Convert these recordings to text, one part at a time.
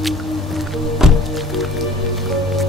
Thank you.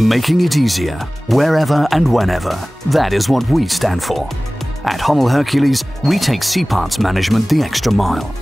Making it easier, wherever and whenever. That is what we stand for. At Hommel Hercules, we take C-parts management the extra mile.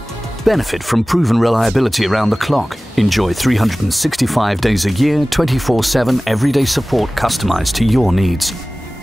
Benefit from proven reliability around the clock. Enjoy 365 days a year, 24-7 everyday support customized to your needs.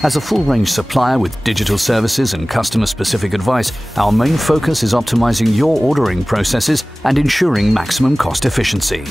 As a full-range supplier with digital services and customer-specific advice, our main focus is optimizing your ordering processes and ensuring maximum cost efficiency.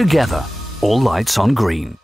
Together, all lights on green.